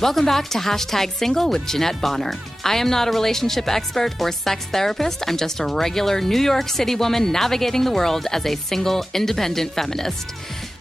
Welcome back to Hashtag Single with Jeanette Bonner. I am not a relationship expert or sex therapist. I'm just a regular New York City woman navigating the world as a single, independent feminist.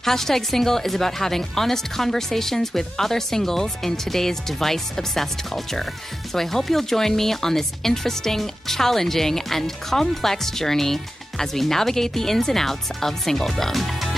Hashtag Single is about having honest conversations with other singles in today's device obsessed culture. So I hope you'll join me on this interesting, challenging, and complex journey as we navigate the ins and outs of singledom.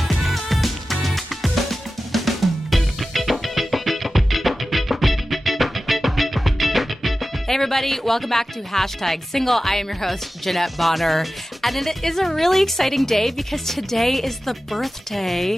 Everybody, welcome back to Hashtag Single. I am your host, Jeanette Bonner. And it is a really exciting day because today is the birthday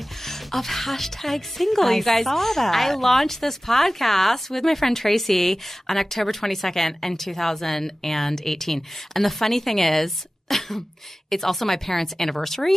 of Hashtag Single. I you guys, saw that. I launched this podcast with my friend Tracy on October 22nd in 2018. And the funny thing is, it's also my parents' anniversary.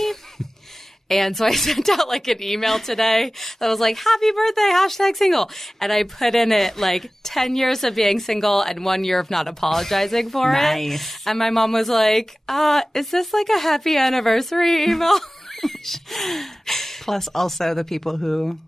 And so I sent out like an email today that was like, happy birthday, hashtag single. And I put in it like 10 years of being single and one year of not apologizing for Nice. it. And my mom was like, uh, is this like a happy anniversary email? Plus, also the people who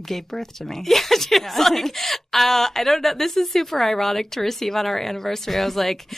gave birth to me. Yeah, she was like, uh, I don't know. This is super ironic to receive on our anniversary. I was like,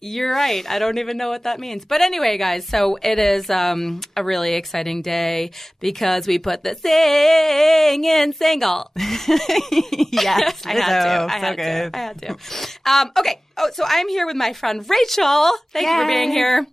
you're right. I don't even know what that means. But anyway, guys, so it is um, a really exciting day because we put the sing in single. yes, I had to. I had to. I had to. Um, okay. Oh, so I'm here with my friend Rachel. Thank you for being here.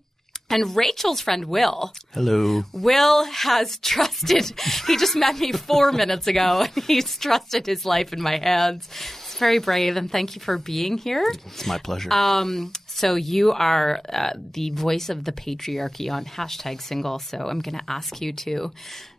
And Rachel's friend Will. Hello. Will has trusted. he just met me four minutes ago, and he's trusted his life in my hands. It's very brave, and thank you for being here. It's my pleasure. Um, so you are uh, the voice of the patriarchy on hashtag single. So I'm going to ask you to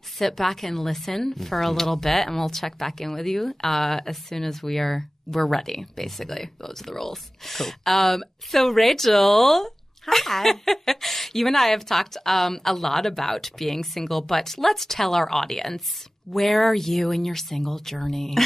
sit back and listen for a little bit, and we'll check back in with you uh, as soon as we are we're ready. Basically, those are the rules. Cool. Um, so Rachel. Hi. You and I have talked um, a lot about being single, but let's tell our audience where are you in your single journey?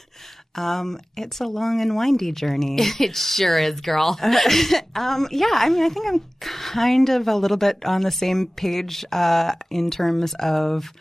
um, it's a long and windy journey. it sure is, girl. Um, yeah, I mean, I think I'm kind of a little bit on the same page uh, in terms of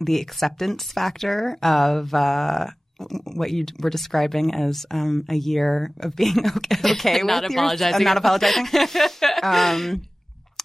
the acceptance factor of uh, what you were describing as um, a year of being okay, okay Not with apologizing. I'm not apologizing. um,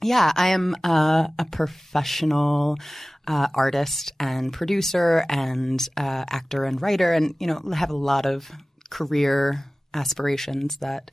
yeah, I am uh, a professional uh, artist and producer and uh, actor and writer, and you know have a lot of career aspirations that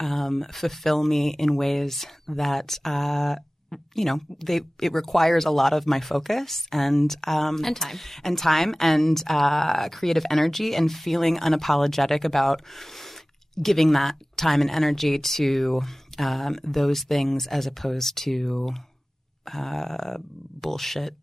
um, fulfill me in ways that. You know, they it requires a lot of my focus and um, And time. and time and uh, creative energy and feeling unapologetic about giving that time and energy to um, those things as opposed to uh, bullshit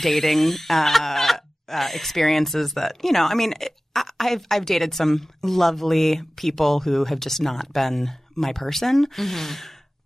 dating uh, uh, experiences that you know. I mean, I, I've I've dated some lovely people who have just not been my person,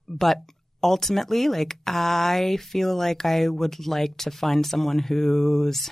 but ultimately, like I feel like I would like to find someone whose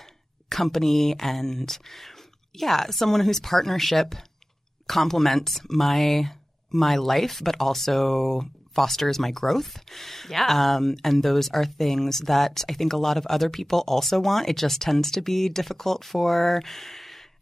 company and yeah, someone whose partnership complements my my life, but also fosters my growth. Yeah. Um, and those are things that I think a lot of other people also want. It just tends to be difficult for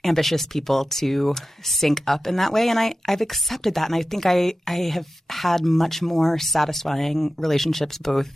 ambitious people to sync up in that way. And I, I've accepted that. And I think I, I have had much more satisfying relationships, both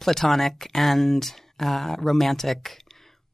platonic and uh, romantic,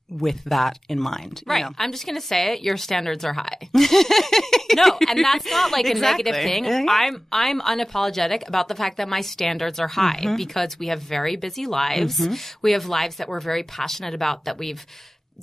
with that in mind. you Right. know? I'm just going to say it. Your standards are high. no, and that's not like Exactly. a negative thing. Yeah, yeah. I'm I'm unapologetic about the fact that my standards are high Mm-hmm. because we have very busy lives. We have lives that we're very passionate about that we've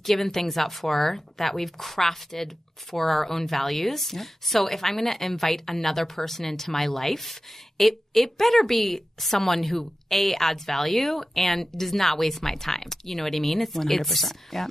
given things up for that we've crafted for our own values. So if I'm going to invite another person into my life, it it better be someone who a adds value and does not waste my time. You know what I mean? It's One hundred it's percent. Yeah.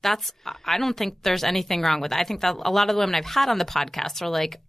that's I don't think there's anything wrong with it. I think that a lot of the women I've had on the podcast are like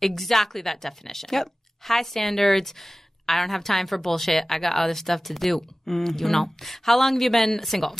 exactly that definition. Yep. High standards. I don't have time for bullshit. I got other stuff to do. Mm-hmm. You know. How long have you been single?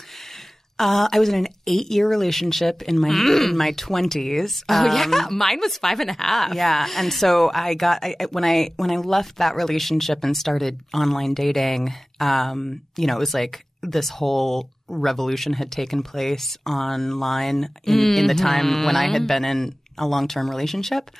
Uh, I was in an eight-year relationship in my in my twenties. Oh yeah, mine was five and a half. Yeah, and so I got I, when I when I left that relationship and started online dating. Um, you know, it was like this whole revolution had taken place online in, in the time when I had been in a long term relationship.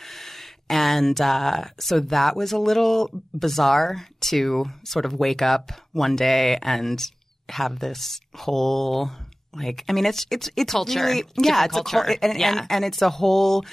And uh, so that was a little bizarre to sort of wake up one day and have this whole like I mean it's it's it's Culture. really, yeah it's a culture. and, Yeah. and and it's a whole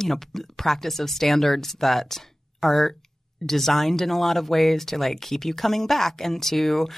you know practice of standards that are designed in a lot of ways to like keep you coming back and to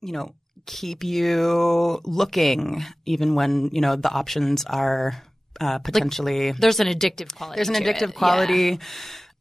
you know keep you looking even when you know the options are uh, potentially There's an addictive quality. there's an addictive it. quality.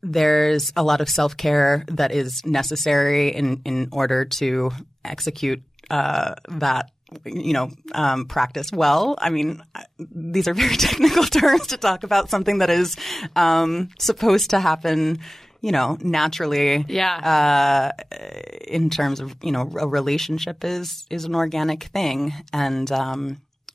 There's a lot of self care that is necessary in in order to execute uh, that you know um, practice well. I mean, these are very technical terms to talk about something that is um, supposed to happen. You know, naturally. Yeah. Uh, in terms of you know, a relationship is is an organic thing, and um,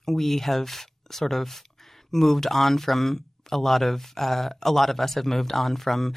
we have sort of moved on from a lot of uh, a lot of us have moved on from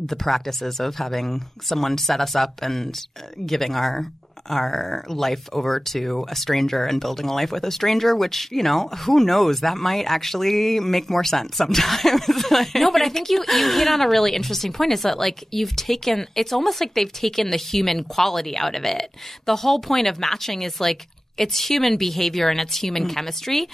the practices of having someone set us up and uh, giving our our life over to a stranger and building a life with a stranger which you know who knows that might actually make more sense sometimes Like- No, but I think you you hit on a really interesting point. Is that like you've taken? It's almost like they've taken the human quality out of it. The whole point of matching is like it's human behavior and it's human mm. chemistry,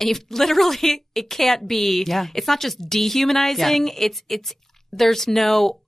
and you literally it can't be. Yeah. It's not just dehumanizing. It's it's there's no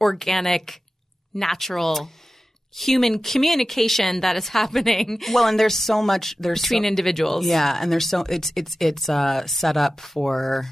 organic, natural human communication that is happening well and there's so much there's between so, individuals. Yeah, and there's so it's it's it's uh, set up for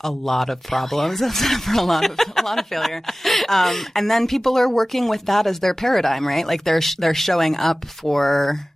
a lot of problems. It's set up for a lot of a lot of failure. Um, and then people are working with that as their paradigm, right? Like they're sh- they're showing up for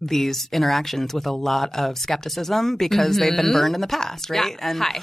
these interactions with a lot of skepticism because they've been burned in the past, right? Yeah. Hi.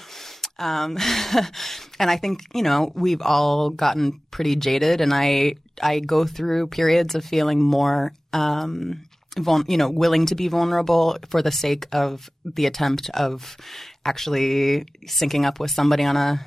Um, and I think you know we've all gotten pretty jaded, and I I go through periods of feeling more. Um, vul- you know, willing to be vulnerable for the sake of the attempt of actually syncing up with somebody on a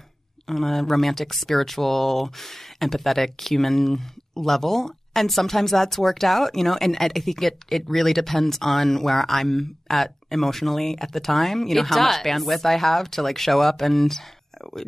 on a romantic, spiritual, empathetic, human level. And sometimes that's worked out, you know, and I I think it, it really depends on where I'm at emotionally at the time, you know, It how much bandwidth I have to like show up and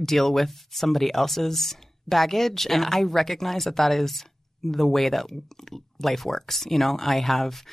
deal with somebody else's baggage. And I recognize that that is the way that life works. You know, I have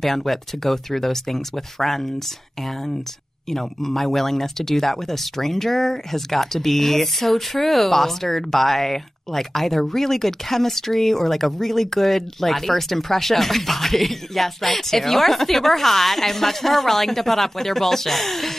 bandwidth to go through those things with friends and you know my willingness to do that with a stranger has got to be So true. fostered by like either really good chemistry or like a really good like Body? first impression body yes that too If you are super hot, I'm much more willing to put up with your bullshit.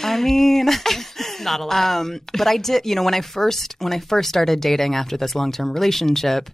i mean Not a lot. Um, but I did, you know, when I first when I first started dating after this long term relationship,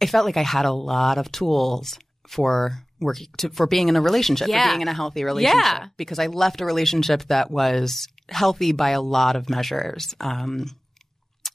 I felt like I had a lot of tools for working to, for being in a relationship, Yeah. for being in a healthy relationship. Yeah. Because I left a relationship that was healthy by a lot of measures, um,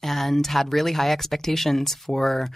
and had really high expectations for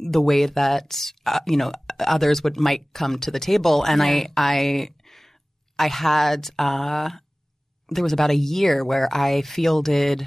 the way that uh, you know others would might come to the table, and I I I had. Uh, there was about a year where I fielded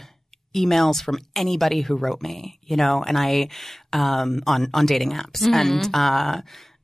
emails from anybody who wrote me, you know, and I um, on on dating apps, and uh,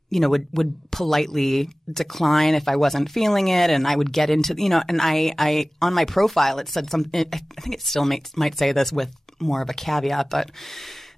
you know would would politely decline if I wasn't feeling it, and I would get into you know, and I I on my profile it said something. I think it still might might say this with more of a caveat, but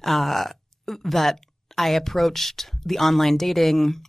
uh, that I approached the online dating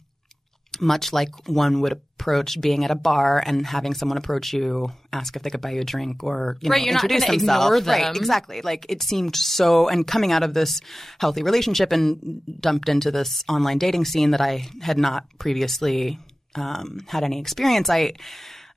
much like one would approach being at a bar and having someone approach you, ask if they could buy you a drink or you Right, know you're not introduce themselves. ignore them. Right, exactly. Like it seemed so, and coming out of this healthy relationship and dumped into this online dating scene that I had not previously um, had any experience, I.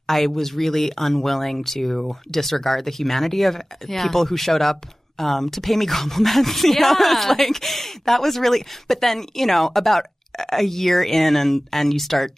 I was really unwilling to disregard the humanity of Yeah. people who showed up um, to pay me compliments. You know, Yeah. it's like that was really. But then, you know, about a year in, and and you start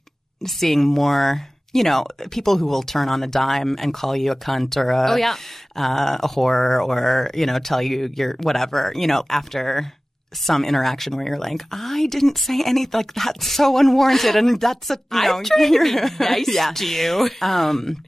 seeing more. You know, people who will turn on a dime and call you a cunt or a Oh, yeah. uh, a whore or you know tell you you're whatever. You know, after some interaction where you're like, I didn't say anything like that's so unwarranted, and that's a you know, I'm trying to be you're- nice yeah. to you. Um,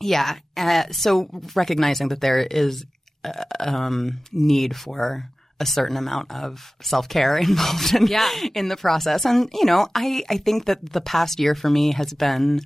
yeah. Uh, so recognizing that there is uh, um, need for a certain amount of self care involved in, Yeah. in the process, and you know, I I think that the past year for me has been.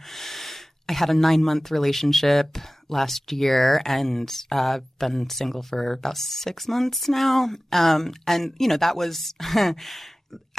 I had a nine month relationship last year and uh, been single for about six months now. Um, and, you know, that was, I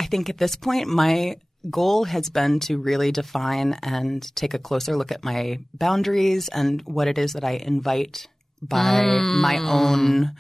think at this point, my goal has been to really define and take a closer look at my boundaries and what it is that I invite by my own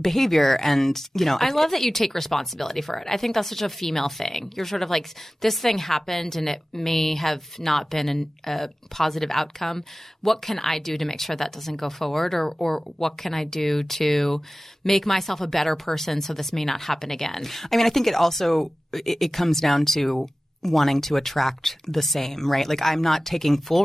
behavior. And, you know, I love that you take responsibility for it. I think that's such a female thing. You're sort of like, this thing happened and it may have not been an, a positive outcome. What can I do to make sure that doesn't go forward? Or, or what can I do to make myself a better person so this may not happen again? I mean, I think it also it, it comes down to wanting to attract the same, right? Like I'm not taking full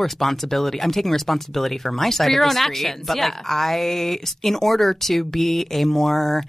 responsibility. I'm taking responsibility for my side For of your the own street, actions, but yeah. like I, in order to be a more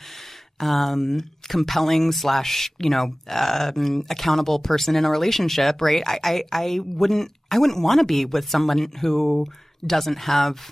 um, compelling slash you know um, accountable person in a relationship, right? I I, I wouldn't I wouldn't want to be with someone who doesn't have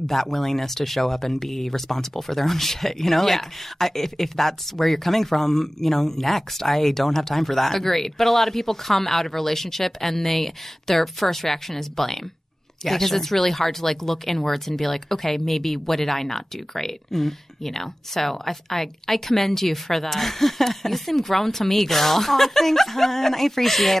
that willingness to show up and be responsible for their own shit. You know, Yeah. like I, if if that's where you're coming from, you know, next I don't have time for that. Agreed. But a lot of people come out of a relationship and they, their first reaction is blame. Yeah, because sure. it's really hard to like look inwards and be like, okay, maybe what did I not do great? Mm. You know, so I, I I commend you for that. you seem grown to me, girl. Oh, thanks, hon. I appreciate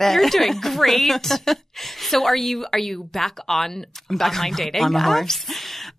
it. You're doing great. so are you are you back on online dating on the apps?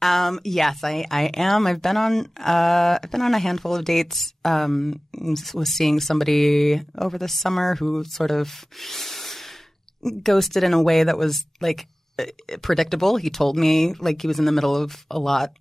Um, yes, I, I am. I've been on uh, I've been on a handful of dates. Um, was seeing somebody over the summer who sort of ghosted in a way that was like uh, predictable. He told me like he was in the middle of a lot.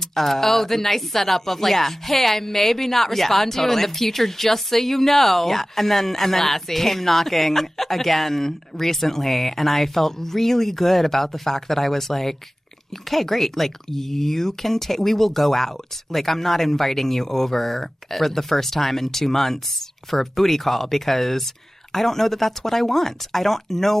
oh, the nice setup of like, yeah. hey, I maybe not Yeah, respond to you in the future, just so you know. Yeah, and then and then Classy. came knocking again recently, and I felt really good about the fact that I was like, okay, great, like you can take, we will go out. Like I'm not inviting you over for the first time in two months for a booty call because I don't know that that's what I want. I don't know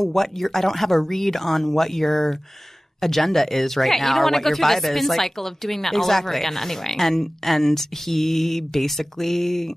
what your, I don't have a read on what your agenda is right Yeah, now. you don't or want to what go your through the vibe is. spin Like, cycle of doing that all over again anyway. and and he basically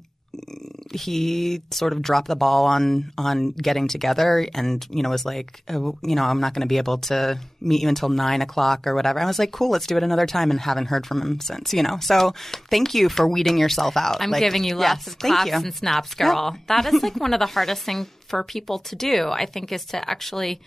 he sort of dropped the ball on on getting together and you know was like oh, you know i'm not going to be able to meet you until nine o'clock or whatever i was like cool let's do it another time and haven't heard from him since you know so thank you for weeding yourself out I'm Like, giving you lots yes, of claps and snaps, girl. That is like one of the hardest things for people to do, I think, is to actually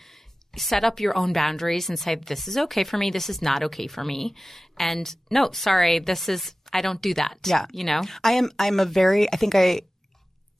set up your own boundaries and say, this is okay for me, this is not okay for me. And no, sorry, this is, I don't do that. Yeah. You know? I am. I'm a very. I think I.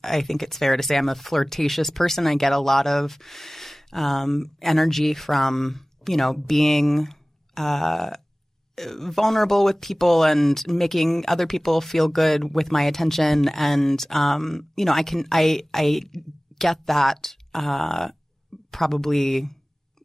I think it's fair to say I'm a flirtatious person. I get a lot of um, energy from you know being uh, vulnerable with people and making other people feel good with my attention. And um, you know, I can. I I get that uh, probably.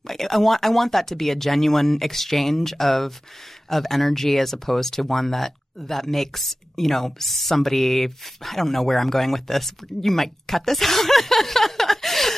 I- I want I want that to be a genuine exchange of of energy as opposed to one that that makes you know somebody I don't know where I'm going with this. You might cut this out.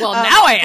Well, now I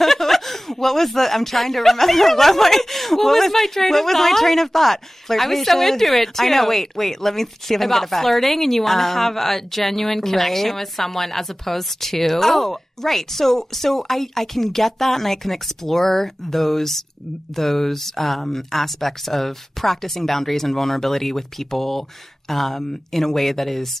am. what was the? I'm trying to remember what my what, was my train what of was thought? my train of thought? I was so into it, I know. Wait, wait. Let me see if I can get it back. flirting and you want to Um, have a genuine connection right. with someone as opposed to. Oh, right. So so I I can get that and I can explore those those um, aspects of practicing boundaries and vulnerability with people um, in a way that is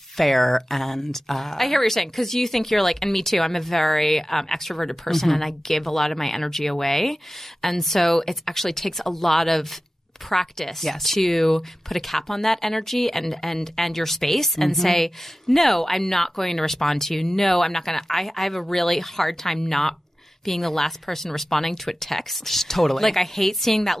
fair and uh, I hear what you're saying because you think you're like, and me too. I'm a very um, extroverted person, Mm-hmm. and I give a lot of my energy away, and so it actually takes a lot of practice Yes. to put a cap on that energy and and and your space and Mm-hmm. say no i'm not going to respond to you no i'm not going to I, I have a really hard time not being the last person responding to a text Totally. like i hate seeing that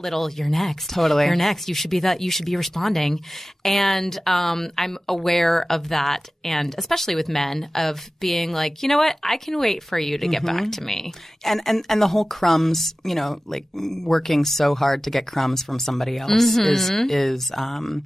little you're next Totally. you're next you should be that you should be responding and um, i'm aware of that and especially with men of being like you know what i can wait for you to get Mm-hmm. back to me and and and the whole crumbs, you know, like working so hard to get crumbs from somebody else is Mm-hmm. is um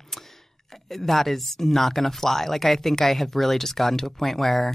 that is not going to fly. Like I think I have really just gotten to a point where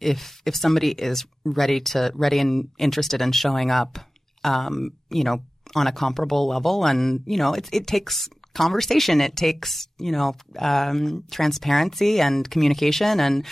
if if somebody is ready to ready and interested in showing up, um, you know, on a comparable level, and you know, it it takes conversation, it takes you know um, transparency and communication, and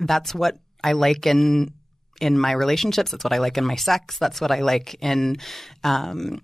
that's what I like in in my relationships. That's what I like in my sex. That's what I like in um,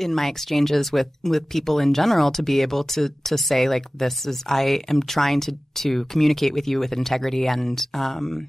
in my exchanges with with people in general to be able to to say like this is I am trying to to communicate with you with integrity and um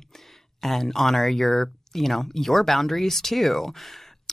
and honor your you know your boundaries too.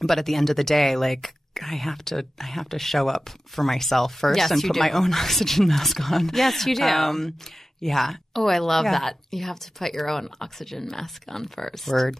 But at the end of the day, like I have to I have to show up for myself first Yes, and put do. my own oxygen mask on. Yes, you do. Um, yeah. oh, I love yeah. that. You have to put your own oxygen mask on first. Word.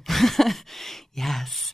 yes.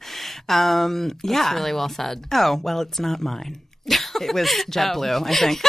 Um, yeah. That's really well said. Oh, well, it's not mine. It was JetBlue, I think.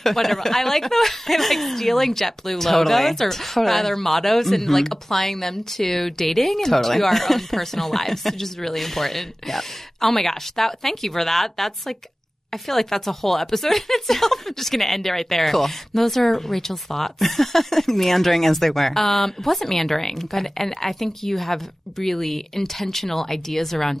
Wonderful. I like the I like stealing JetBlue Totally. logos or Totally. rather mottos and like applying them to dating and Totally. to our own personal lives, which is really important. Yep. Oh my gosh. That thank you for that. That's like I feel like that's a whole episode in itself. I'm just gonna end it right there. Cool. Those are Rachel's thoughts. Meandering as they were. Um, it wasn't meandering, but and I think you have really intentional ideas around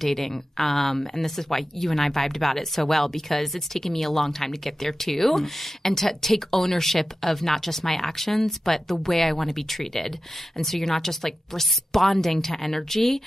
dating. Um, and this is why you and I vibed about it so well because it's taken me a long time to get there too, and to take ownership of not just my actions but the way I want to be treated. And so you're not just like responding to energy,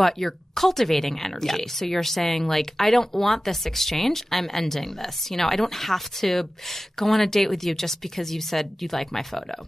but you're cultivating energy. Yeah. So you're saying like, I don't want this exchange. I'm ending this. You know, I don't have to go on a date with you just because you said you like my photo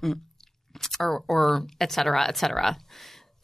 or or et cetera, et cetera.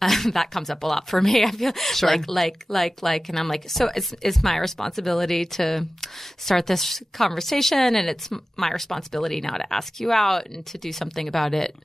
Um, that comes up a lot for me. I feel like, like, like, like, and I'm like, so it's, it's my responsibility to start this conversation and it's my responsibility now to ask you out and to do something about it.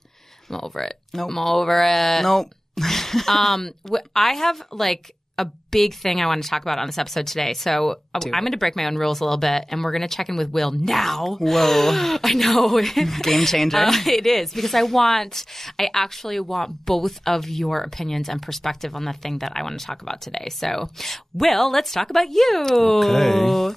I'm over it. Nope. I'm over it. nope. Um, wh- I have like a big thing I want to talk about on this episode today. So uh, I'm going to break my own rules a little bit and we're going to check in with Will now. Whoa. I know. Game changer. Uh, it is because I want, I actually want both of your opinions and perspective on the thing that I want to talk about today. So, Will, let's talk about you. Okay.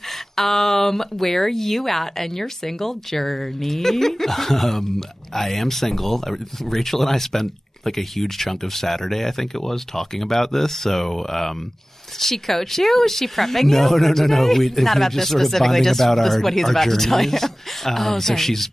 Um, where are you at in your single journey? Um, I am single. Rachel and I spent like a huge chunk of Saturday, I think it was, talking about this. So, um, Did she coach you? Was she prepping no, you? no, no, no. We, Not we about this specifically, just about this- our, what he's about to tell journeys. you. Um, So okay. she's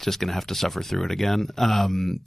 just going to have to suffer through it again. Um,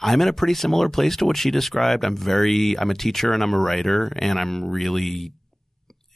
I'm in a pretty similar place to what she described. I'm very, I'm a teacher and I'm a writer and I'm really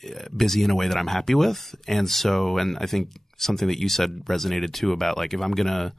uh, busy in a way that I'm happy with. And so, and I think something that you said resonated too about like if I'm going to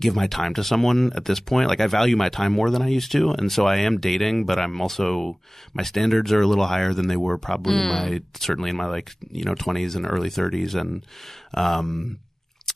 give my time to someone at this point, like I value my time more than I used to. And so I am dating, but I'm also, my standards are a little higher than they were probably in my, certainly in my like, you know, 20s and early 30s. And, um,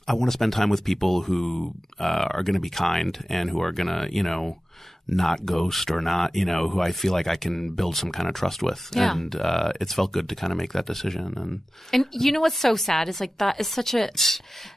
I want to spend time with people who uh, are going to be kind and who are going to, you know, not ghost or not, you know, who I feel like I can build some kind of trust with. Yeah. And uh, it's felt good to kind of make that decision. And And you know what's so sad is like that is such a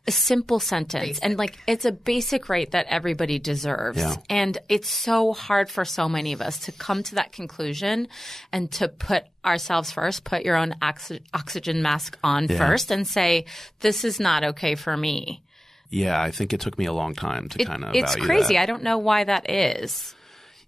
a simple sentence and like it's a basic right that everybody deserves. Yeah. And it's so hard for so many of us to come to that conclusion and to put ourselves first, put your own oxy- oxygen mask on Yeah. first and say this is not okay for me. yeah, I think it took me a long time to It- kind of it's value crazy. that. I don't know why that is.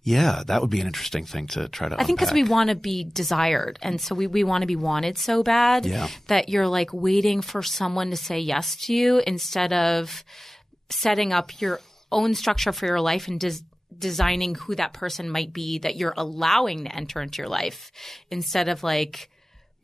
Yeah, that would be an interesting thing to try to I think because we want to be desired. And so we, we want to be wanted so bad Yeah. that you're like waiting for someone to say yes to you instead of setting up your own structure for your life and des- designing who that person might be that you're allowing to enter into your life instead of like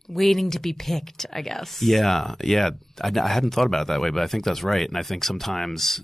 waiting to be picked, I guess. Yeah, yeah. I, I hadn't thought about it that way, but I think that's right. And I think sometimes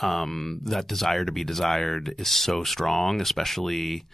um, that desire to be desired is so strong, especially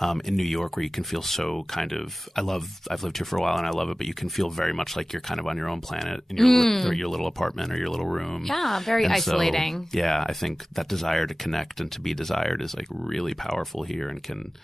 um, in New York, where you can feel so kind of. I love. I've lived here for a while, and I love it. But you can feel very much like you're kind of on your own planet in your li- or your little apartment or your little room. Yeah, very And so, isolating. yeah, I think that desire to connect and to be desired is like really powerful here, and can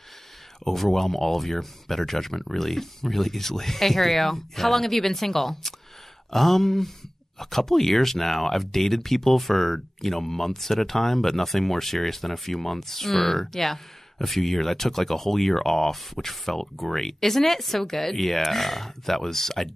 overwhelm all of your better judgment really, really easily. I hear you. How long have you been single? Um, a couple of years now. I've dated people for you know months at a time, but nothing more serious than a few months for Yeah. a few years. I took like a whole year off, which felt great. Isn't it so good? Yeah, that was I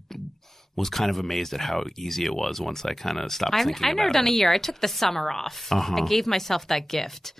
was kind of amazed at how easy it was once I kind of stopped I've, thinking I've never done it. a year. I took the summer off. Uh-huh. I gave myself that gift.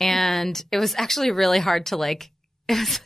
And it was actually really hard to like it was,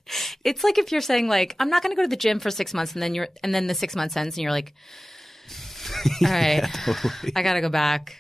it's like if you're saying like I'm not going to go to the gym for 6 months and then you're and then the 6 months ends and you're like all right. I got to go back.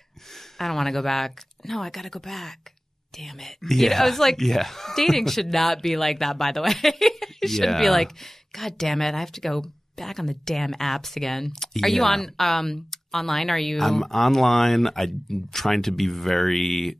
I don't want to go back. No, I got to go back. Damn it. You know, I was like yeah. dating should not be like that by the way. it shouldn't be like god damn it, I have to go back on the damn apps again. Are you on um online? Are you I'm online. I'm trying to be very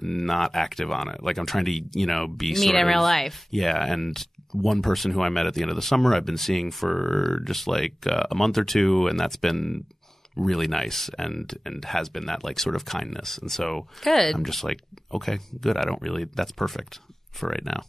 not active on it. Like I'm trying to, you know, be meet sort in of- real life? Yeah, and one person who I met at the end of the summer, I've been seeing for just like uh, a month or two, and that's been really nice and and has been that like sort of kindness. And so Good. I'm just like, okay, good. I don't really. That's perfect for right now.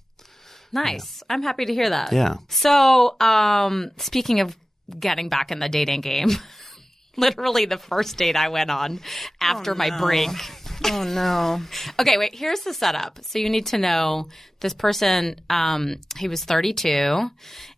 Nice. I'm happy to hear that. Yeah. So, um, speaking of getting back in the dating game, literally the first date I went on after my break. Oh no. Okay, wait, here's the setup. So you need to know this person, um, he was 32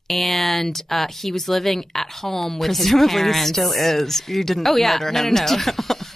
and uh, he was living at home with Presumably his parents. still is. You didn't Oh yeah, no, him. no, no.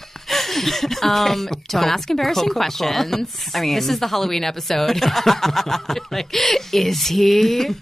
um, don't ask embarrassing cool, cool, cool. questions. I mean- this is the Halloween episode. like, is he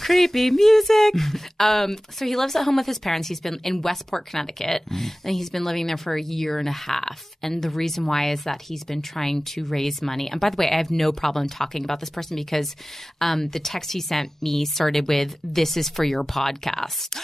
creepy music? Um, so he lives at home with his parents. He's been in Westport, Connecticut, and he's been living there for a year and a half. And the reason why is that he's been trying to raise money. And by the way, I have no problem talking about this person because um, the text he sent me started with "This is for your podcast."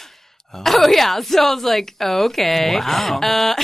Oh, yeah. So I was like, okay. Wow.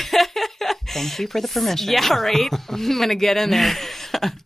Thank you for the permission. Yeah, right. I'm gonna get in there.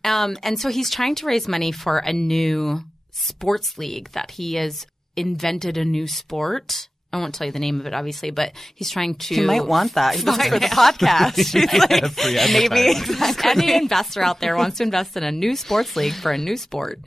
Um, and so he's trying to raise money for a new sports league that he has invented a new sport. I won't tell you the name of it, obviously, but he's trying to. He might want that. This is for the podcast. He's like, Free maybe advertising. Any investor out there wants to invest in a new sports league for a new sport.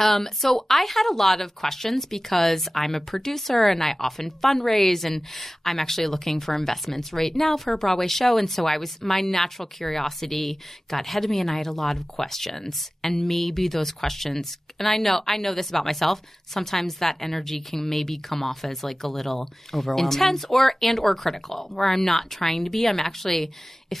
Um, so I had a lot of questions because I'm a producer and I often fundraise and I'm actually looking for investments right now for a Broadway show. And so I was, my natural curiosity got ahead of me and I had a lot of questions and maybe those questions, and I know, I know this about myself. Sometimes that energy can maybe come off as like a little intense or, and or critical where I'm not trying to be. I'm actually, if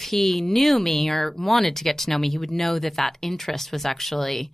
he knew me or wanted to get to know me, he would know that that interest was actually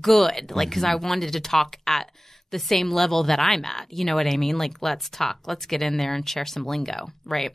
good. Like, because I wanted to talk at the same level that I'm at. You know what I mean? Like, let's talk. Let's get in there and share some lingo, right?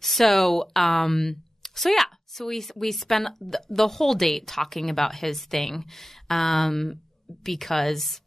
So, um, so yeah. So we we spent the, the whole date talking about his thing, um, because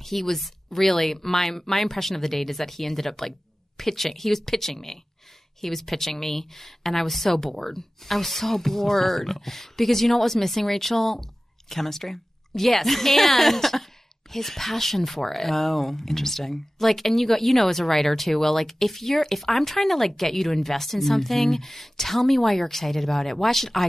he was really my my impression of the date is that he ended up like pitching. He was pitching me. He was pitching me, and I was so bored. I was so bored because you know what was missing, Rachel? chemistry. Yes, and his passion for it. Oh, interesting. like, and you go, you know, as a writer too. Well, like, if you're, if I'm trying to like get you to invest in something, mm-hmm. tell me why you're excited about it. Why should I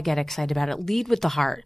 get excited about it? Lead with the heart.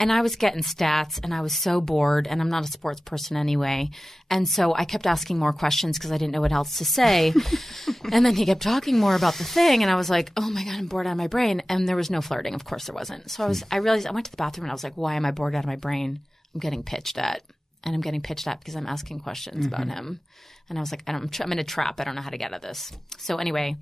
And I was getting stats and I was so bored and I'm not a sports person anyway. And so I kept asking more questions because I didn't know what else to say. and then he kept talking more about the thing and I was like, oh my God, I'm bored out of my brain. And there was no flirting. Of course there wasn't. So I was, hmm. I realized I went to the bathroom and I was like, why am I bored out of my brain? I'm getting pitched at. And I'm getting pitched at because I'm asking questions about mm-hmm. him. And I was like, I don't, I'm in a trap. I don't know how to get out of this. So anyway,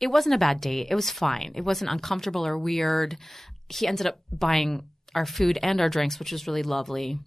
it wasn't a bad date. It was fine. It wasn't uncomfortable or weird. He ended up buying our food and our drinks, which was really lovely.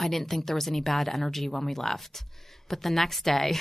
I didn't think there was any bad energy when we left. But the next day,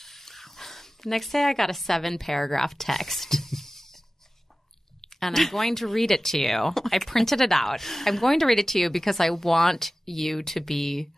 the next day I got a seven paragraph text. and I'm going to read it to you. I printed it out. I'm going to read it to you because I want you to be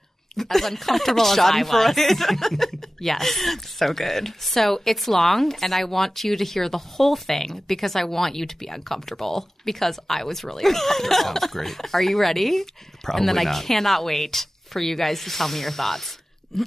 as uncomfortable as I was. Yes. so good. So it's long, and I want you to hear the whole thing because I want you to be uncomfortable because I was really uncomfortable. Sounds great. Are you ready? Probably and then I cannot wait for you guys to tell me your thoughts.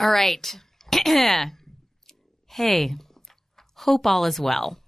all right. hey, hope all is well.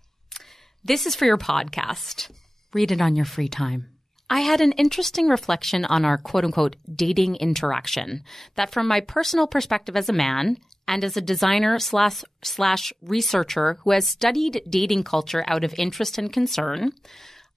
This is for your podcast. Read it on your free time. I had an interesting reflection on our quote unquote dating interaction that from my personal perspective as a man and as a designer slash, slash researcher who has studied dating culture out of interest and concern,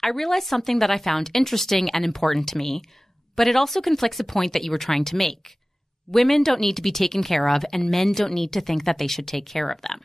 I realized something that I found interesting and important to me, but it also conflicts a point that you were trying to make. Women don't need to be taken care of and men don't need to think that they should take care of them.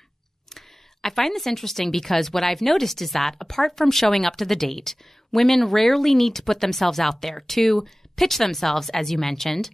I find this interesting because what I've noticed is that apart from showing up to the date, women rarely need to put themselves out there to pitch themselves, as you mentioned.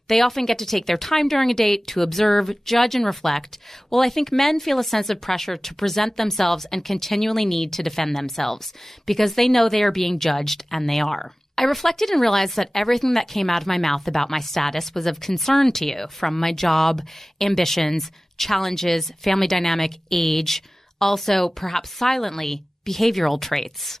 They often get to take their time during a date to observe, judge, and reflect. Well, I think men feel a sense of pressure to present themselves and continually need to defend themselves because they know they are being judged, and they are. I reflected and realized that everything that came out of my mouth about my status was of concern to you from my job, ambitions, challenges, family dynamic, age, also perhaps silently behavioral traits,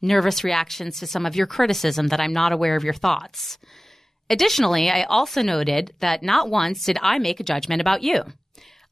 nervous reactions to some of your criticism that I'm not aware of your thoughts. Additionally, I also noted that not once did I make a judgment about you.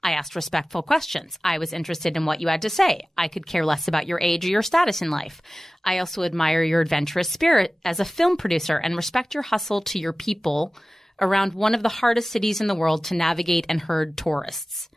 I asked respectful questions. I was interested in what you had to say. I could care less about your age or your status in life. I also admire your adventurous spirit as a film producer and respect your hustle to your people around one of the hardest cities in the world to navigate and herd tourists.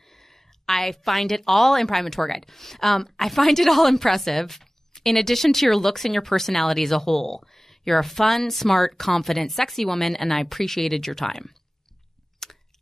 I find it all in private tour guide. Um, I find it all impressive. In addition to your looks and your personality as a whole, you're a fun, smart, confident, sexy woman, and I appreciated your time.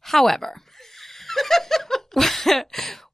However,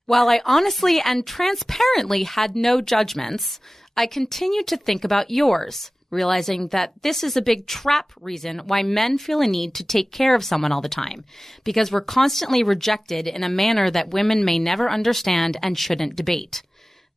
while I honestly and transparently had no judgments, I continued to think about yours, realizing that this is a big trap reason why men feel a need to take care of someone all the time, because we're constantly rejected in a manner that women may never understand and shouldn't debate.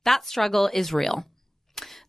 That struggle is real.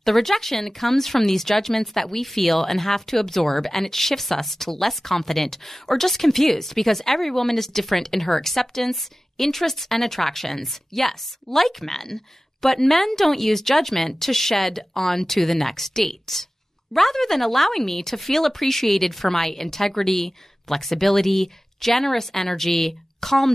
The rejection comes from these judgments that we feel and have to absorb, and it shifts us to less confident or just confused because every woman is different in her acceptance, interests, and attractions. Yes, like men, but men don't use judgment to shed on to the next date. Rather than allowing me to feel appreciated for my integrity, flexibility, generous energy, calm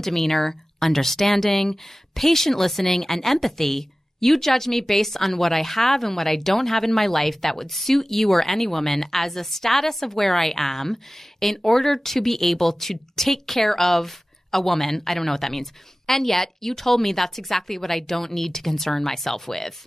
demeanor, understanding, patient listening, and empathy, you judge me based on what I have and what I don't have in my life that would suit you or any woman as a status of where I am in order to be able to take care of a woman. I don't know what that means. And yet you told me that's exactly what I don't need to concern myself with.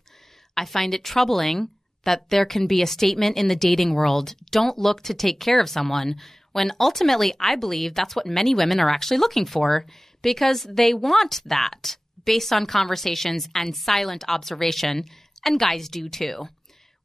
I find it troubling that there can be a statement in the dating world, don't look to take care of someone, when ultimately I believe that's what many women are actually looking for because they want that based on conversations and silent observation, and guys do too.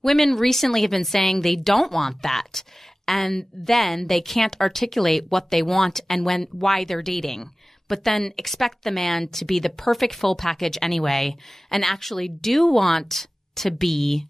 Women recently have been saying they don't want that, and then they can't articulate what they want and when why they're dating. But then expect the man to be the perfect full package anyway, and actually do want to be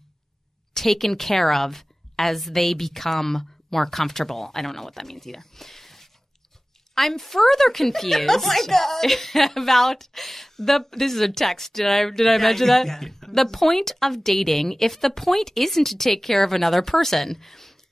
taken care of as they become more comfortable. I don't know what that means either. I'm further oh confused oh about the this is a text. Did I did I mention that? yeah. The point of dating, if the point isn't to take care of another person.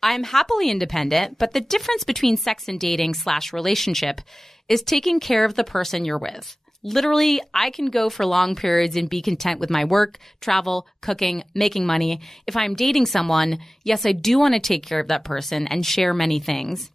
I'm happily independent, but the difference between sex and dating slash relationship is taking care of the person you're with. Literally, I can go for long periods and be content with my work, travel, cooking, making money. If I'm dating someone, yes, I do want to take care of that person and share many things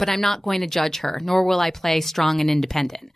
but I'm not going to judge her, nor will I play strong and independent.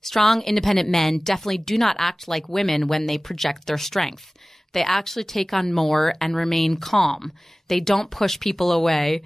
Strong, independent men definitely do not act like women when they project their strength. They actually take on more and remain calm. They don't push people away.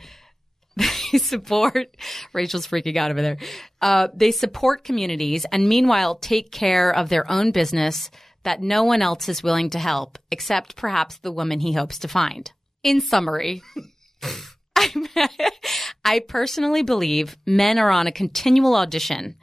They support, Rachel's freaking out over there. Uh, they support communities and meanwhile take care of their own business that no one else is willing to help, except perhaps the woman he hopes to find. In summary, I personally believe men are on a continual audition.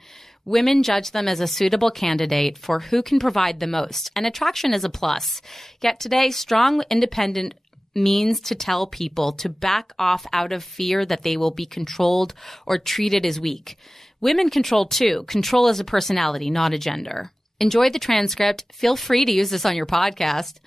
Women judge them as a suitable candidate for who can provide the most, and attraction is a plus. Yet today, strong, independent means to tell people to back off out of fear that they will be controlled or treated as weak. Women control too. Control is a personality, not a gender. Enjoy the transcript. Feel free to use this on your podcast.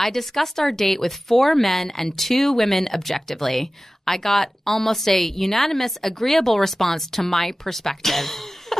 I discussed our date with four men and two women objectively. I got almost a unanimous, agreeable response to my perspective.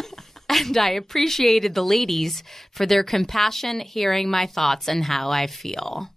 and I appreciated the ladies for their compassion, hearing my thoughts and how I feel.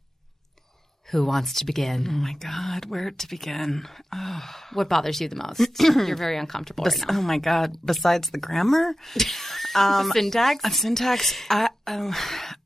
Who wants to begin? Oh my God, where to begin? Oh. What bothers you the most? You're very uncomfortable right now. Oh my God, besides the grammar, um, Syntax? uh, syntax. I, um,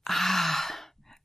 ah.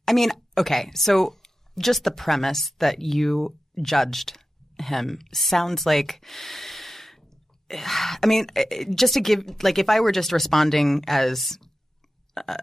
I mean, okay, so just the premise that you judged him sounds like. I mean, eh, just to give, like, if I were just responding as uh,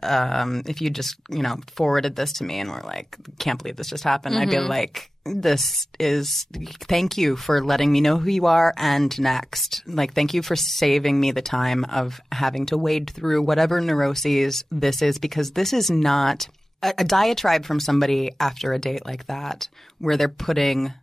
um, if you just you know forwarded this to me and were like, "Can't believe this just happened," I'd be like, "This is thank you for letting me know who you are." And next, like, thank you for saving me the time of having to wade through whatever neuroses this is because this is not a, a diatribe from somebody after a date like that where they're putting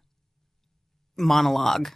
monologue,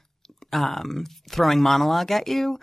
um, throwing monologue at you.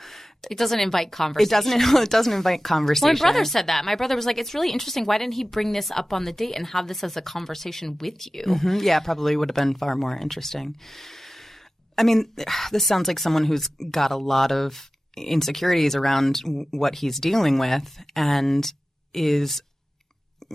It doesn't invite conversation. It doesn't. It doesn't invite conversation. Well, my brother said that. My brother was like, "It's really interesting. Why didn't he bring this up on the date and have this as a conversation with you?" Mhm. Yeah, probably would have been far more interesting. I mean, this sounds like someone who's got a lot of insecurities around what he's dealing with and is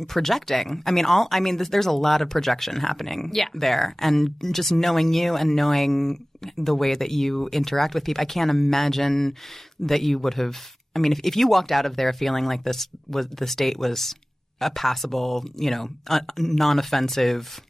projecting. I mean, all I mean, there's a lot of projection happening Yeah. there, and just knowing you and knowing the way that you interact with people, I can't imagine that you would have. I mean, if, if you walked out of there feeling like this was the date was a passable, you know, non-offensive,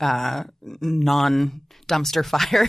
uh, non-dumpster fire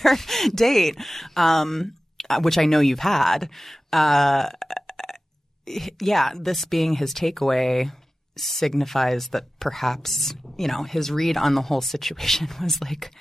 date, um, uh, which I know you've had. Uh, yeah, this being his takeaway signifies that perhaps you know his read on the whole situation was like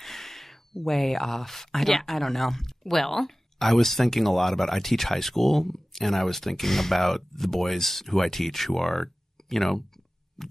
way off. I don't. Yeah. I don't know. Will I was thinking a lot about. I teach high school, and I was thinking about the boys who I teach who are, you know,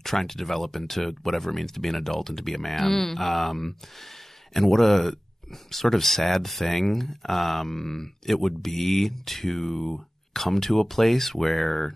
trying to develop into whatever it means to be an adult and to be a man. Um, and what a sort of sad thing um, it would be to come to a place where.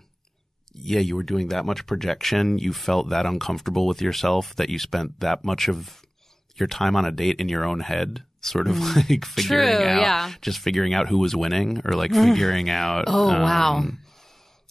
Yeah, you were doing that much projection. You felt that uncomfortable with yourself that you spent that much of your time on a date in your own head, sort of mm. like figuring True, out, yeah. just figuring out who was winning, or like mm. figuring out. Oh, wow. Um,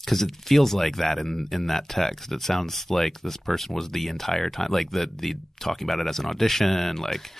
because it feels like that in in that text. It sounds like this person was the entire time, like the the talking about it as an audition, like.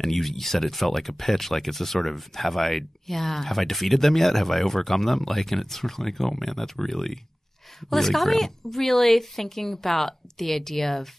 And you, you said it felt like a pitch, like it's a sort of have I Yeah. have I defeated them yet? Have I overcome them? Like, and it's sort of like, oh man, that's really Well, it's really got grim. me really thinking about the idea of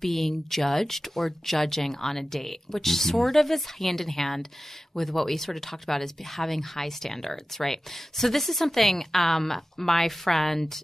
being judged or judging on a date, which Mm-hmm. sort of is hand in hand with what we sort of talked about as having high standards, right? So this is something um, my friend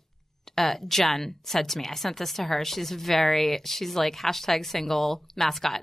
uh, Jen said to me. I sent this to her. She's very, she's like hashtag single mascot.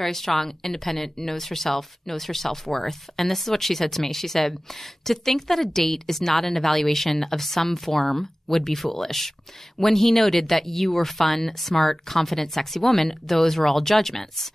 Very strong, independent, knows herself, knows her self worth. And this is what she said to me. She said, To think that a date is not an evaluation of some form would be foolish. When he noted that you were fun, smart, confident, sexy woman, those were all judgments.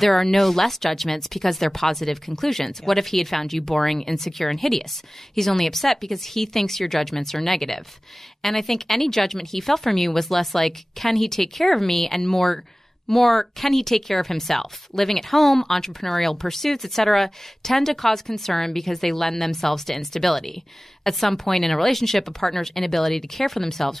There are no less judgments because they're positive conclusions. What if he had found you boring, insecure, and hideous? He's only upset because he thinks your judgments are negative. And I think any judgment he felt from you was less like, can he take care of me? And more, more can he take care of himself? Living at home entrepreneurial pursuits etc tend to cause concern because they lend themselves to instability. At some point in a relationship a partner's inability to care for themselves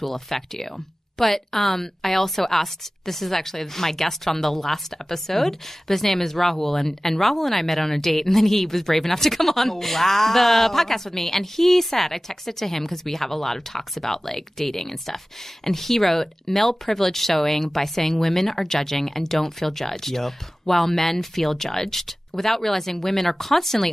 will affect you but um, I also asked. This is actually my guest on the last episode. But his name is Rahul, and and Rahul and I met on a date, and then he was brave enough to come on the podcast with me. And he said, I texted to him because we have a lot of talks about like dating and stuff. And he wrote, "Male privilege showing by saying women are judging and don't feel judged, Yup. while men feel judged." Without realizing women are constantly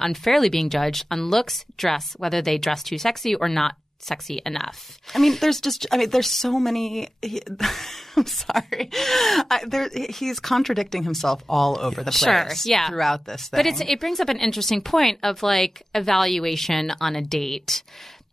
unfairly being judged on looks, dress, whether they dress too sexy or not sexy enough. I mean, there's just, I mean, there's so many. He, I'm sorry. I, there, he's contradicting himself all over the place. Sure, yeah. throughout this thing. But it's it brings up an interesting point of like evaluation on a date.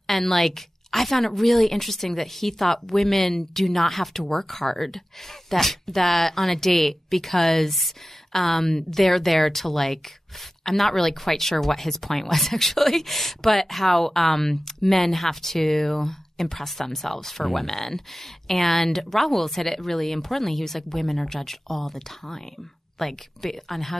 And like I found it really interesting that he thought women do not have to work hard that that on a date because um, they're there to like I'm not really quite sure what his point was actually, but how um, men have to impress themselves for women. And Rahul said it really importantly. He was like, women are judged all the time. Like on how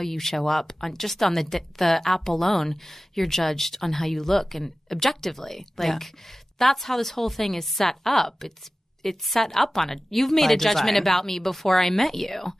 you show up on just on the the app alone you're judged on how you look and objectively. Like that's how this whole thing is set up. It's it's set up on a you've made By a judgment about me before i met you.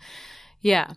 Yeah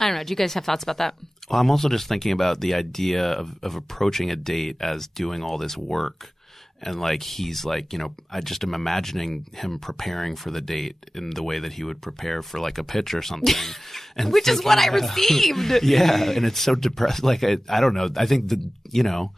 i don't know do you guys have thoughts about that Well, I'm also just thinking about the idea of, of approaching a date as doing all this work. And like he's like, you know, I just am imagining him preparing for the date in the way that he would prepare for like a pitch or something. And which is what I received. yeah, and it's so depressed. Like I, I don't know. I think the you know,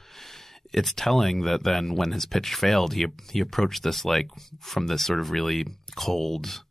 it's telling that then when his pitch failed, he he approached this like from this sort of really cold,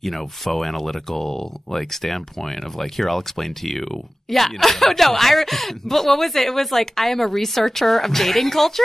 you know, faux analytical like standpoint of like, here, I'll explain to you. Yeah. you know, no, actually I. But what was it? It was like I am a researcher of dating culture.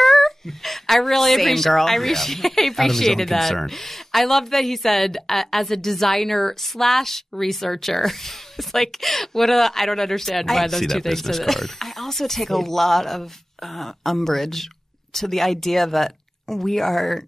I really Same, appreciate. girl. I Yeah. appreciate, Out of his own appreciated that. concern. I love that he said uh, as a designer slash researcher. it's like what a I don't understand why those two things. business are I also take a lot of uh, umbrage to the idea that we are.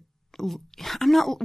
I'm not.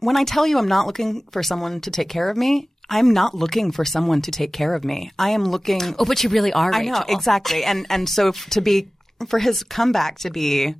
When I tell you I'm not looking for someone to take care of me, I'm not looking for someone to take care of me. I am looking. Oh, but you really are. I know exactly, and and so to be for his comeback to be,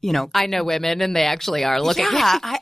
you know, I know women, and they actually are looking. yeah, I,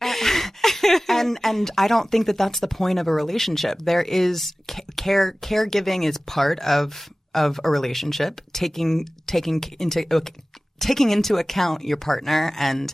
I and and I don't think that that's the point of a relationship. There is care caregiving is part of of a relationship. Taking taking into taking into account your partner and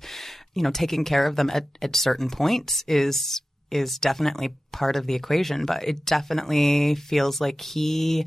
you know taking care of them at, at certain points is is definitely part of the equation. But it definitely feels like he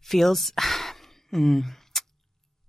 feels. Hmm,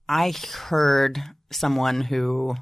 I heard someone who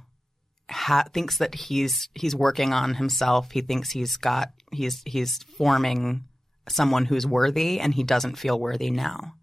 ha- thinks that he's he's working on himself. He thinks he's got he's he's forming someone who's worthy, and he doesn't feel worthy now.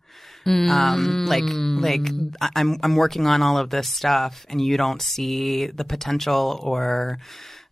Um, like like I- I'm I'm working on all of this stuff, and you don't see the potential or.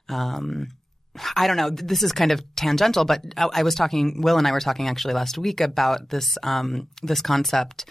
Um, I don't know. This is kind of tangential, but I, I was talking. Will and I were talking actually last week about this um, this concept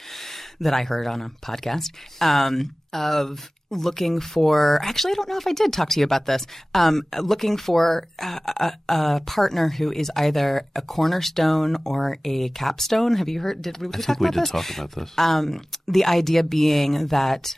that I heard on a podcast um, of looking for. Actually, I don't know if I did talk to you about this. Um, looking for a, a, a partner who is either a cornerstone or a capstone. Have you heard? Did we, I talk think we about did this? talk about this. Um, the idea being that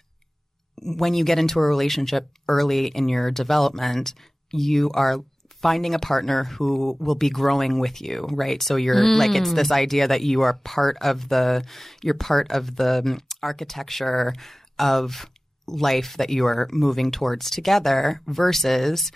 when you get into a relationship early in your development, you are finding a partner who will be growing with you, right? So you're like it's this idea that you are part of the you're part of the architecture of life that you are moving towards together versus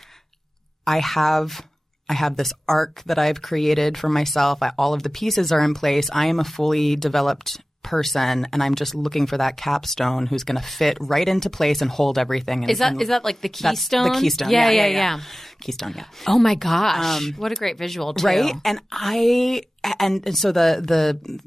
I have I have this arc that I've created for myself. I, all of the pieces are in place. I am a fully developed person, and I'm just looking for that capstone who's going to fit right into place and hold everything. And, Is that and is that like the keystone? The keystone. Yeah, yeah, yeah, yeah. yeah. Keystone. Yeah. Oh my gosh, um, what a great visual too. Right. And I and, and so the the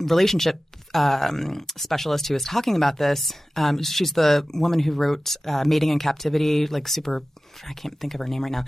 relationship um, specialist who was talking about this, um, she's the woman who wrote uh, Mating in Captivity, like super. I can't think of her name right now,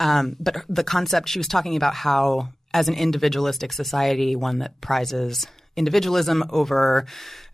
um, but the concept she was talking about how, as an individualistic society, one that prizes individualism over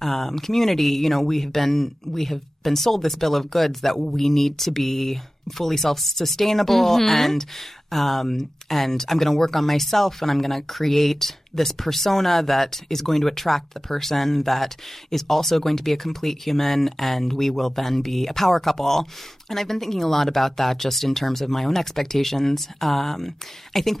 um, community, you know, we have been we have been sold this bill of goods that we need to be fully self sustainable and um, and I'm going to work on myself and I'm going to create this persona that is going to attract the person that is also going to be a complete human and we will then be a power couple. And I've been thinking a lot about that just in terms of my own expectations. Um, I think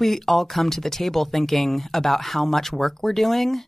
we all come to the table thinking about how much work we're doing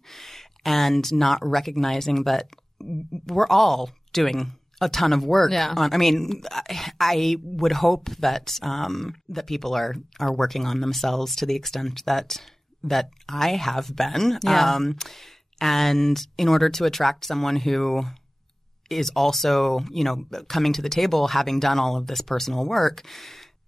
and not recognizing that we're all doing a ton of work Yeah. on. I mean, I, I would hope that um, that people are are working on themselves to the extent that that I have been. Yeah. Um, and in order to attract someone who is also, you know, coming to the table having done all of this personal work,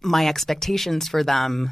my expectations for them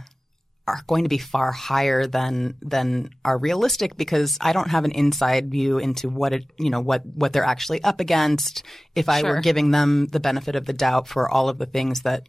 are going to be far higher than than are realistic because I don't have an inside view into what it you know what what they're actually up against. If I were giving them the benefit of the doubt for all of the things that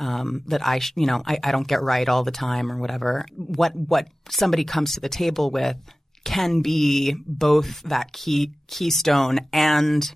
um, that I sh- you know I, I don't get right all the time or whatever, what what somebody comes to the table with can be both that key keystone and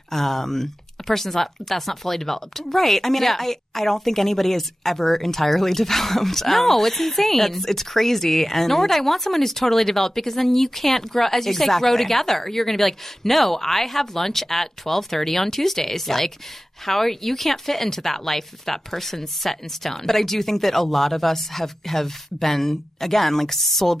um, A person's not that's not fully developed. right. I mean, Yeah. I, I don't think anybody is ever entirely developed. Um, No, it's insane. That's, it's crazy. And Nor would I want someone who's totally developed because then you can't grow, as you say, grow together. You're going to be like, no, I have lunch at twelve thirty on Tuesdays. Like, how are, you can't fit into that life if that person's set in stone. But I do think that a lot of us have have been again like sold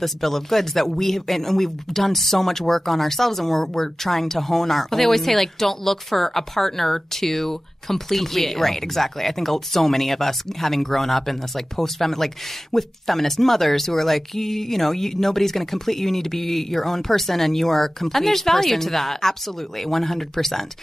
this bill of goods that we have, and, and we've done so much work on ourselves, and we're we're trying to hone our. Well, they always say like, don't look for a partner to complete, you. right exactly. I think so many of us having grown up in this like post feminist, like with feminist mothers who are like, you, you know, you, nobody's going to complete you. You need to be your own person, and you are complete. And there's value person. to that. Absolutely, one hundred percent.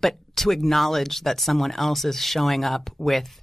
But to acknowledge that someone else is showing up with,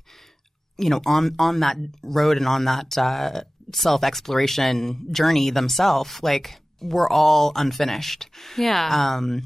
you know, on on that road and on that uh, self exploration journey themselves, like we're all unfinished. Yeah. Um,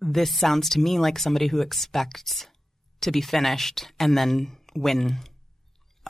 this sounds to me like somebody who expects to be finished and then win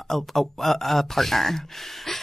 a, a, a, a partner.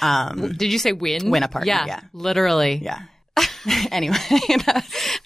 Um, Did you say win? Win a partner, Yeah. yeah. Literally. yeah. anyway,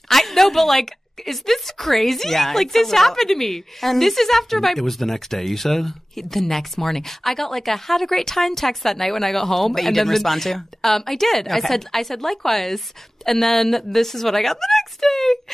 I know, but like, is this crazy? Yeah, Like this little- happened to me. And- this is after my It was the next day. You said the next morning. I got like a had a great time text that night when I got home. but you and didn't then the- respond to. Um, I did. I said I said likewise, and then this is what I got the next day.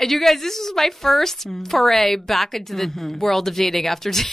And you guys, this was my first Mm. foray back into the Mm-hmm. world of dating after t-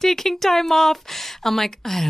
taking time off. I'm like, I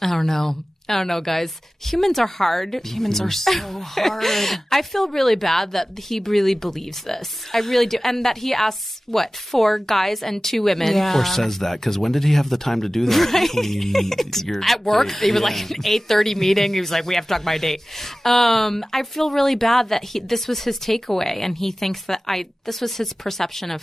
don't, I don't know. I don't know, guys. Humans are hard. Humans are so hard. I feel really bad that he really believes this. I really do. And that he asks, what, four guys and two women Yeah. or says that because when did he have the time to do that between your at work. date? He was Yeah. like an eight thirty meeting. He was like, "We have to talk about date." Um, I feel really bad that he this was his takeaway, and he thinks that I this was his perception of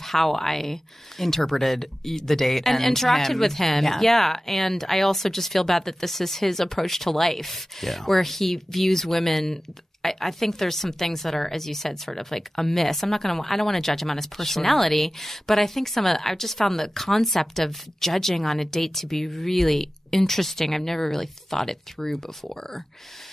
how I Interpreted the date and, and, interacted him. with him. Yeah. Yeah. and I also just feel bad that this is his approach to life, Yeah. where he views women. I, I think there's some things that are, as you said, sort of like amiss. I'm not going to. I don't want to judge him on his personality, but I think some of. I just found the concept of judging on a date to be really interesting. I've never really thought it through before.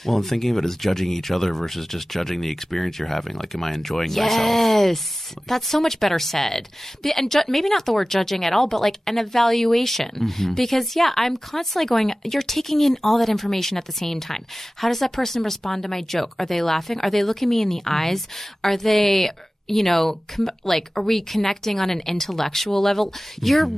Well, and thinking of it as judging each other versus just judging the experience you're having. Like, am I enjoying myself? Yes, that's so much better said. And ju- maybe not the word judging at all, but like an evaluation. Mm-hmm. Because yeah, I'm constantly going. You're taking in all that information at the same time. How does that person respond to my joke? Are they laughing? Are they looking me in the mm-hmm. eyes? Are they? You know, com- like, are we connecting on an intellectual level? You're mm-hmm.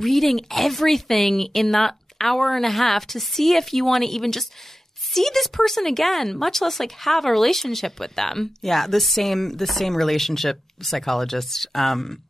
reading everything in that hour and a half to see if you want to even just see this person again, much less like have a relationship with them. Yeah, the same the same relationship psychologist um,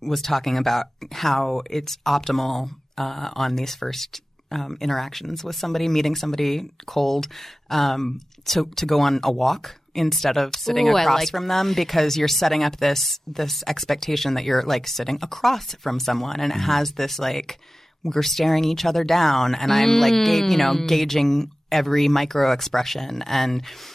was talking about how it's optimal uh, on these first um, interactions with somebody, meeting somebody cold, um, to to go on a walk instead of sitting Ooh, across like- from them because you're setting up this this expectation that you're like sitting across from someone and it has this like we're staring each other down and I'm like ga- you know gauging every micro expression and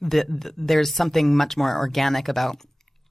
the, the, there's something much more organic about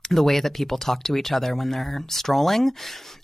the way that people talk to each other when they're strolling.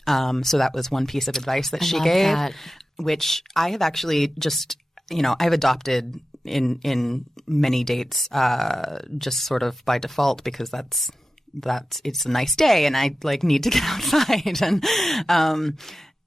Um, so that was one piece of advice that she gave, that. which I have actually just, you know, I've adopted in in many dates, uh, just sort of by default because that's that's it's a nice day and I like need to get outside and um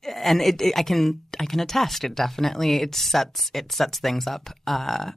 and it, it I can I can attest it definitely it sets it sets things up uh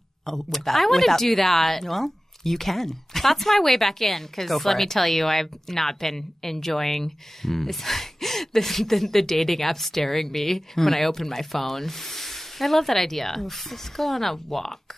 with that I want to do that. well you can That's my way back in because let for me tell you, I've not been enjoying this, the, the, the dating app staring me when I open my phone. I love that idea. Let's go on a walk.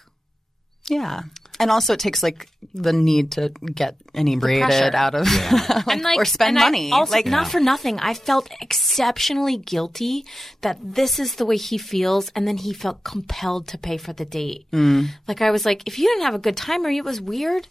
Yeah. And also it takes like the need to get inebriated out of and like or spend and I money. Also, like not for nothing, I felt exceptionally guilty that this is the way he feels, and then he felt compelled to pay for the date. Mm. Like I was like, if you didn't have a good time or it was weird.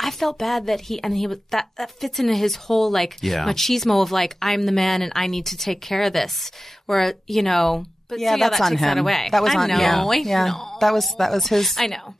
I felt bad that he and he was that that fits into his whole like Yeah. machismo of like I'm the man and I need to take care of this. Where you know, but yeah, so, yeah that's that on takes him. that away. That was I on know, yeah. I yeah. know. That was that was his I know.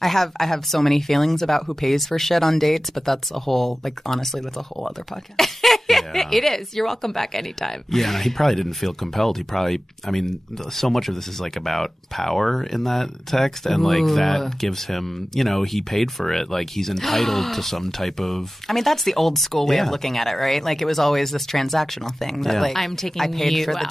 I have I have so many feelings about who pays for shit on dates, but that's a whole like honestly that's a whole other podcast. It is. You're welcome back anytime. Yeah, he probably didn't feel compelled. He probably, I mean, so much of this is like about power in that text, and like that gives him, you know, he paid for it. Like he's entitled to some type of. I mean, that's the old school way Yeah. of looking at it, right? Like it was always this transactional thing that Yeah. like I'm taking I paid you for the out.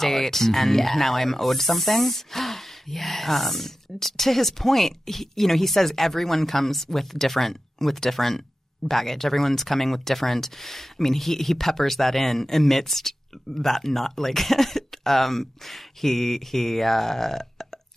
date mm-hmm. and now I'm owed something. Yes. T- to his point, he, you know, he says everyone comes with different with different baggage. Everyone's coming with different. I mean, he he peppers that in amidst that not like um he he uh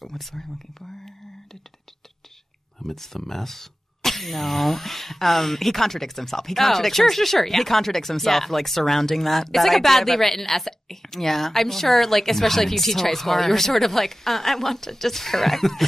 what's the word I'm looking for? Amidst the mess. No, um, he contradicts himself. He contradicts. Oh, sure, hims- sure, sure, yeah. He contradicts himself, Yeah. like surrounding that. It's like a badly written essay. Yeah, I'm sure, like especially if you teach so high school, you're sort of like, uh, I want to just correct.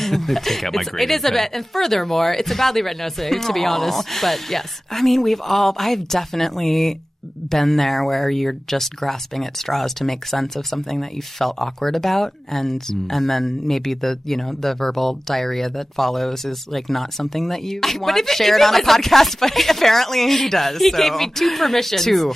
Take out my grade. it is a bit, and furthermore, it's a badly written essay, to be honest. But yes, I mean, we've all. I've definitely been there where you're just grasping at straws to make sense of something that you felt awkward about, and mm. and then maybe the you know the verbal diarrhea that follows is like not something that you want if it- shared if it on a was a- podcast, but apparently he does. he so. gave me two permissions. two.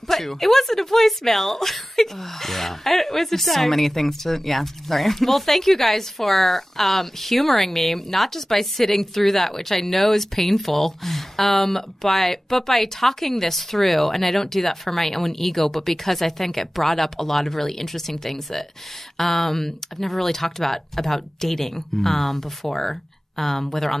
But two. it wasn't a voicemail. Like, Yeah. I, it was a time. so many things to yeah. Sorry. Well, thank you guys for um, humoring me, not just by sitting through that, which I know is painful, um, by but by talking this through. And I don't do that for my own ego, but because I think it brought up a lot of really interesting things that um, I've never really talked about about dating um, before, um, whether on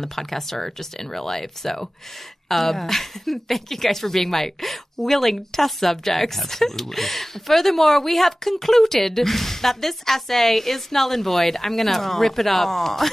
the podcast or just in real life. So. Um, thank you guys for being my willing test subjects. Absolutely. Furthermore, we have concluded that this essay is null and void. I'm going to rip it up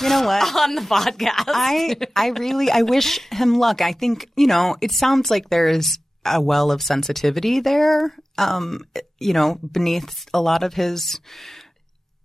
you know what? on the podcast. I I really I wish him luck. I think you know it sounds like there's a well of sensitivity there. Um, you know, beneath a lot of his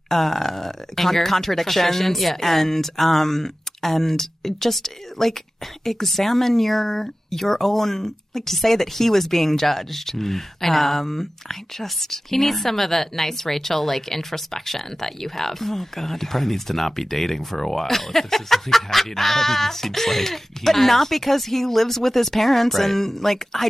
uh, con- Anger, contradictions. Yeah, yeah. and um, and just like examine your your own like to say that he was being judged. I know. Um, I just he needs some of the nice Rachel like introspection that you have. oh god. He probably needs to not be dating for a while if this is like how you know. I mean, it seems like he, but not because he lives with his parents Right. and like I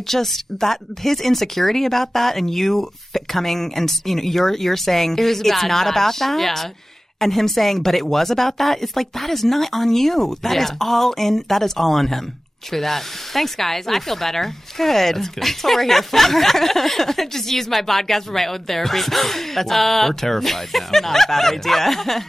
just that his insecurity about that and you coming and you know you're you're saying It was it's not match. about that Yeah. And him saying but it was about that it's like that is not on you That is Yeah. all in that is all on him True that. Thanks, guys. I feel better. good That's good. what we're here for just use my podcast for my own therapy. that's uh, We're terrified now. not a bad idea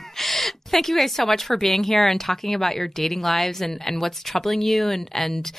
Thank you guys so much for being here and talking about your dating lives and, and what's troubling you. And, and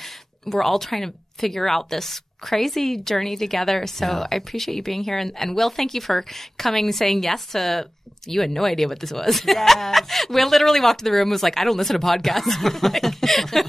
we're all trying to figure out this crazy journey together. So I appreciate you being here. And, and Will, thank you for coming and saying yes to, you had no idea what this was. yes Will literally walked in the room and was like, I don't listen to podcasts.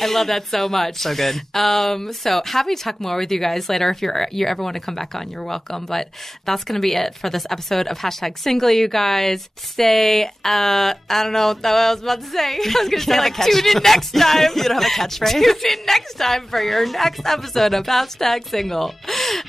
I love that so much. so good Um, so happy to talk more with you guys later. If you're you ever want to come back on, you're welcome. But that's going to be it for this episode of hashtag single. You guys stay. Uh, I don't know what I was about to say. I was going to say like tune in next time. you don't have a catchphrase Tune in next time for your next episode of hashtag single.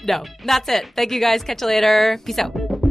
No, that's it. Thank you guys. Catch you later. Peace out.